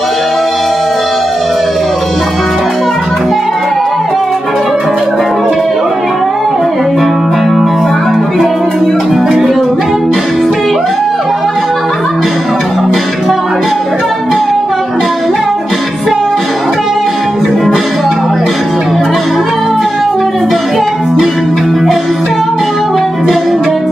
Yeah.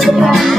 to